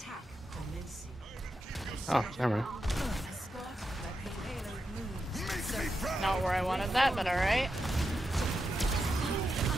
Attack commencing. Oh, never mind. Not where I wanted that, but alright.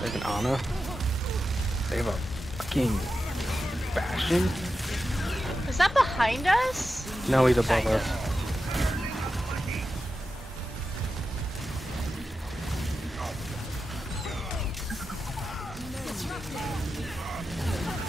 They have an Ana. They have a fucking Bastion? Is that behind us? No, he's above us.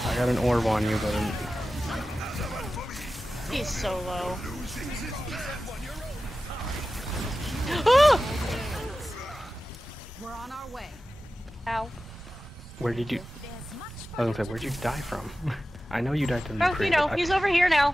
I got an orb on you, but He's so low. We're on our way. Ow. where did you? I was gonna say, where'd you die from? I know you died to the Oh, McCree, you know, but I- he's over here now.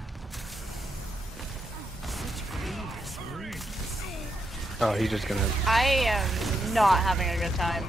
Oh, he's just gonna I am not having a good time.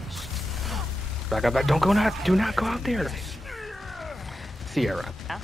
back up. Back. Don't go out. Do not go out there. Sierra. I,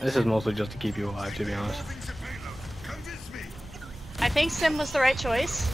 This is mostly just to keep you alive, to be honest. I think Sim was the right choice.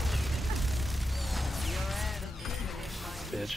Bitch.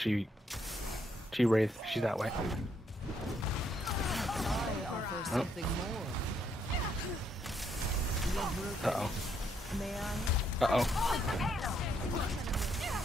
She, she wraith. She's that way. Oh. Uh oh. Uh oh.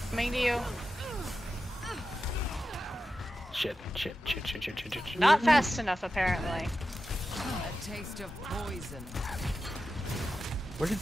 Coming to you. Shit. Shit. Shit. Shit. Shit. Shit. Shit. shit. Not fast enough, apparently. A taste of poison. Where did?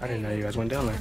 I didn't know you guys went down there.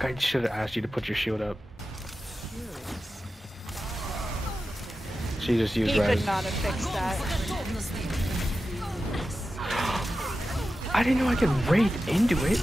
Fuck! I should have asked you to put your shield up. She just used He res. could not have fixed that. I didn't know I could wraith into it.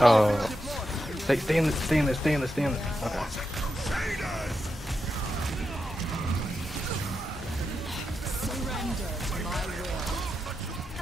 Oh. Stay, stay in the, stay in there, stay in there, stay in there. Okay.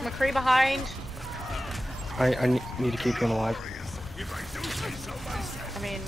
McCree behind. I, I need to keep him alive. I mean,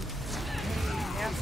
yeah.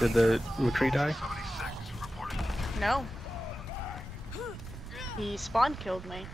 Did the McCree die? No. He spawn killed me.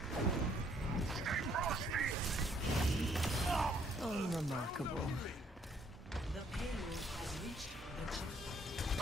Unremarkable.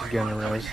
Again, a res.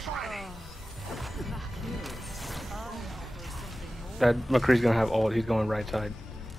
That McCree's gonna have ult. He's going right side.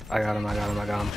I got him. I got him. I got him.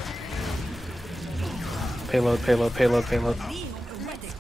Payload. Payload. Payload. Payload.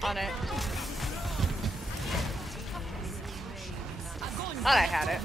On it. Thought I had it.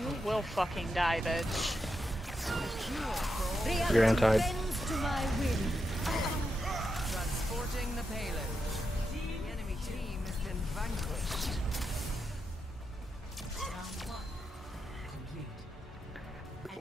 You will fucking die, bitch. You're anti.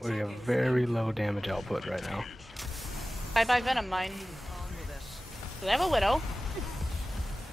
We have very low damage output right now. Bye bye Venom Mine. On with it. Do they have a Widow?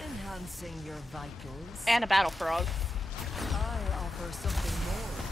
Enhancing your vitals. And a Battle Frog. I offer something more.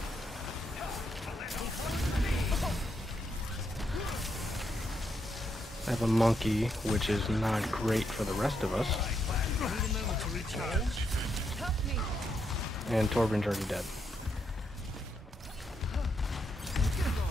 I have a monkey, which is not great for the rest of us. Need a moment to recharge. Help me. And Torbjorn's already dead.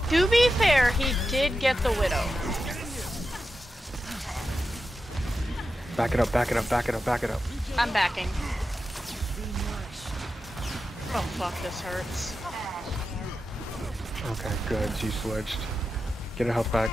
To be fair, he did get the Widow. Back it up, back it up, back it up, back it up. I'm backing. Oh fuck, this hurts. Okay, good. She switched. Get her health back.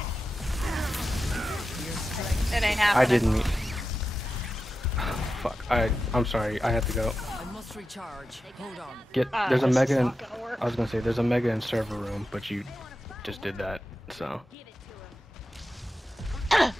It ain't happening. I didn't. Fuck. I. I'm sorry. I have to go. I must recharge. Hold on. Get. Ah, There's a mega. In, not gonna work. I was gonna say there's a mega in server room, but you just did that. So.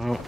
Oh.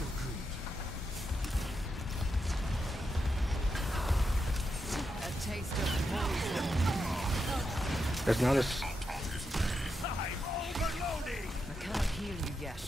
A There's not a. s- I'm overloading. I can't heal you yet.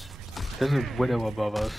There's a widow above us.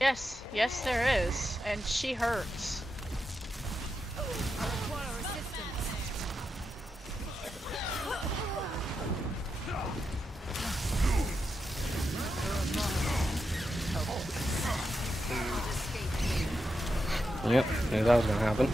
Yes, yes there is. And she hurts. Yep, knew that was gonna happen.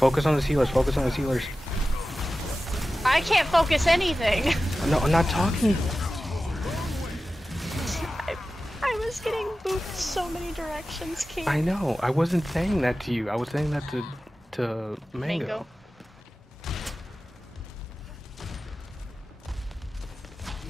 Focus on the healers. Focus on the healers. I can't focus anything. No, I'm not talking. I, I was getting moved so many directions, Kate. I know. I wasn't saying that to you. I was saying that to to Mango. Mango.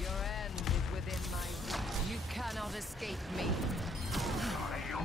Your end is within my reach. You cannot escape me.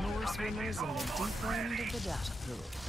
More swimmers in the deep end of the data pool.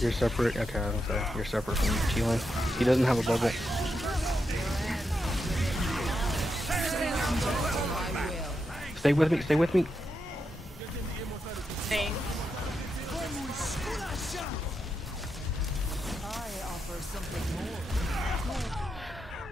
You're separate. Okay, I don't say you're separate from Keelan. He doesn't have a bubble. Stay with me. Stay with me.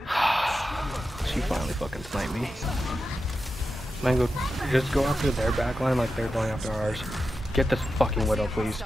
She finally fucking sniped me. Mango, just go after their backline like they're going after ours. Get this fucking widow, please.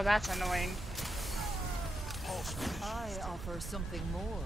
Oh, that's annoying. I offer something more.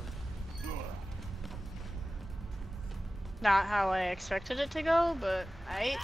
Not how I expected it to go, but I.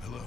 Hello.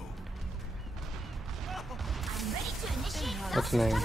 What's the name?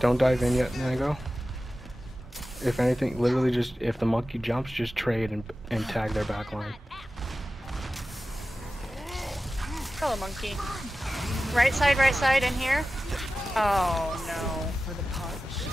Don't dive in yet, Mango. If anything, literally just if the monkey jumps, just trade and and tag their backline. Hello, monkey. Right side, right side, in here. Oh no. For the punch.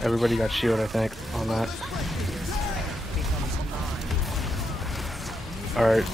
Everybody got shield, I think, on that. All right,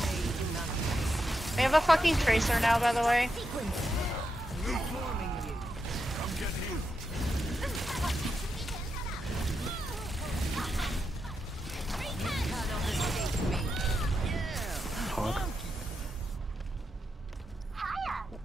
We have a fucking tracer now, by the way.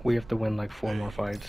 We have to win like four more fights.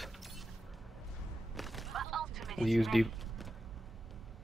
We use deep.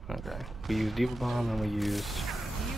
Okay, we use D.Va Bomb and we used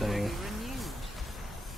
You will be thing.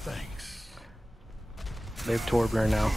Thanks. They have Torbjorn now.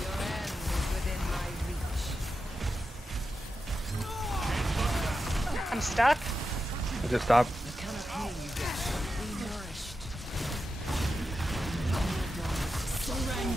Your end is within my reach. I'm stuck. Just stop.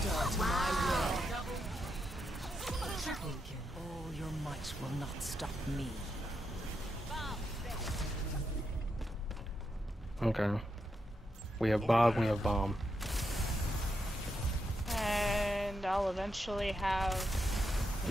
Surrender to my will. Triple kill. All your might will not stop me. Okay. We have Bob. We have Bomb. And I'll eventually have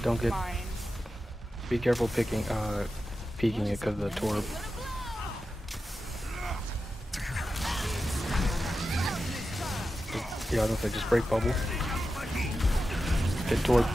Don't get. mine. Be careful picking. Uh, peeking it because of the Torb. Yeah, I don't say just break bubble. Get Torb.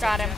Got him. A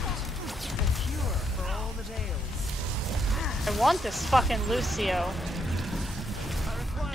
cure for all the tales. I want this fucking Lucio.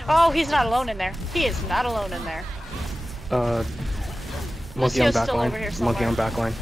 Oh, he's not alone in there. He is not alone in there. Uh, monkey on Lucio's over backline. Monkey on backline.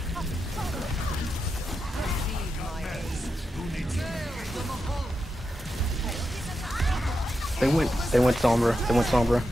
Receive my aid. They went. They went Sombra. They went Sombra.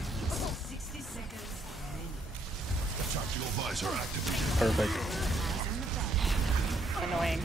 Perfect. Annoying.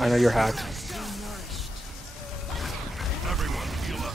I know you're hacked. Everyone, heal up.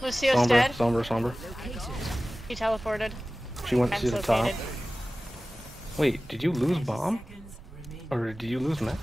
Lucio's Sombra, dead. Sombra, Sombra. He teleported. She went to the top. Wait, did you lose bomb? Or did you lose mech?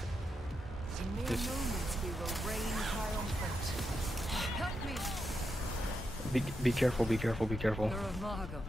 Be, be careful, be careful, be careful. Mother of Margot.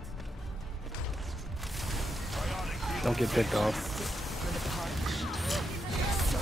Don't get picked off.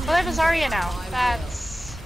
Well, I have a Zarya now. That's...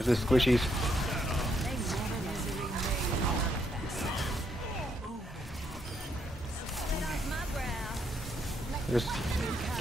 Is this squishies?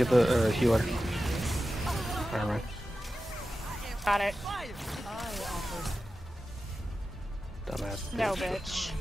Get the uh, healer. Alright. Got it. Dumbass. No, bitch.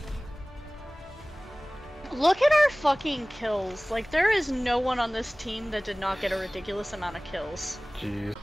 Look at our fucking kills. Like, there is no one on this team that did not get a ridiculous amount of kills. Jeez.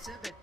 Circuit